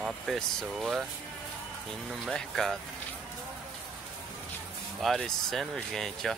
uma pessoa indo no mercado. Parecendo gente, ó.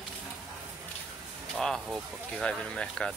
Olha a roupa que vai vir no mercado.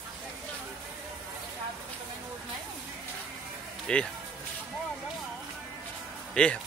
Erra. Erra.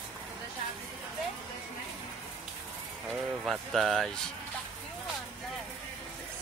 Oh, vantagem.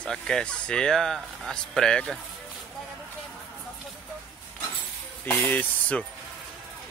Só quer ser a, as pregas. Isso.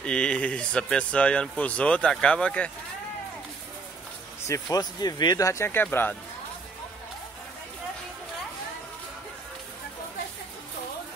Isso, a pessoa olhando pros outros acaba que. Se fosse de vidro já tinha quebrado.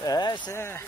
É, isso, é,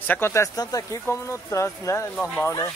isso acontece tanto aqui como no trânsito, né? É normal, né?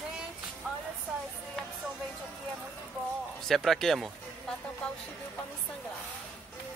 Gente, olha só, esse absorvente aqui é muito bom. Isso é pra quê, amor? Pra tampar o chibio pra não sangrar.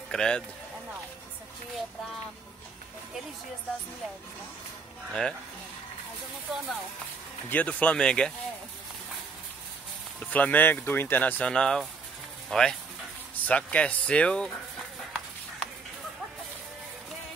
Credo. É não, isso aqui é pra aqueles dias das mulheres, né? É? Mas eu não tô não. Dia do Flamengo, é? É. Do Flamengo, do Internacional. Olha, só. Gente,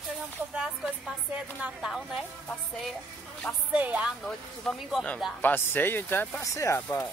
hoje vamos comprar as coisas pra ceia do Natal, né? Passeia. Passear à noite, vamos engordar. Não, passeio então é passear. Pra...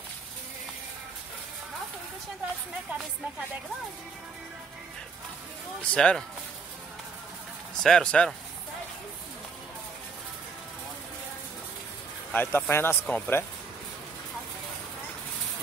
Nunca tinha entrado nesse mercado. Esse mercado é grande. Sério? Sério, sério? Aí tá fazendo as compras, é?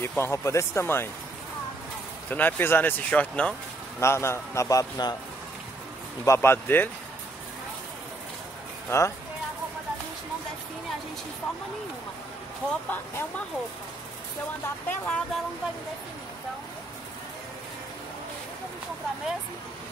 E com a roupa desse tamanho. Tu não vai pisar nesse short não? Na, na, na, na- no babado dele? Hã? Porque a roupa da gente não define a gente em forma nenhuma. Roupa é uma roupa. Se eu andar pelada, ela não vai me definir.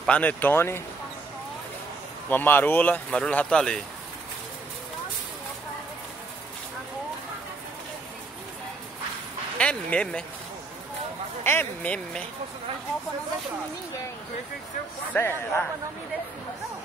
Panetone, uma marula, marula já tá a. É mesmo, é? É? A roupa não define ninguém. A Será? roupa não me define. Não.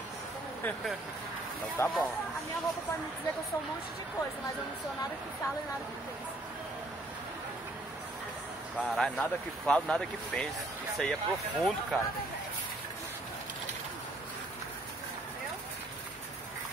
Então tá bom. A minha roupa pode me dizer que eu sou um monte de coisa, mas eu não sou nada que fala e nada que pensa. Caralho, nada que falo, nada que penso. Isso aí é profundo, cara.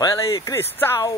Olha ela aí, Cristal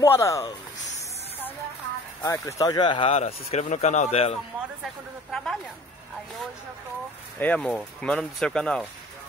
Models. Errado. Ah, Cristal Joia Rara. Se inscreva no canal dela. Modas é quando eu tô trabalhando. Aí hoje eu tô Ei, amor, como é o nome do seu canal?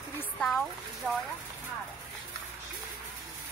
Cristal Joia Rara.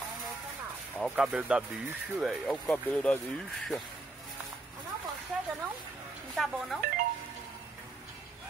É o meu canal. Olha o cabelo da bicha, velho. Olha o cabelo da bicha. Não, pô, chega? Não tá bom não?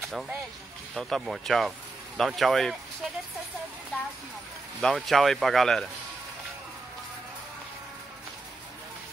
Então, Beijo. então tá bom, tchau. Dá um tchau aí. Chega de ser celebridade, não. Dá um tchau aí pra galera.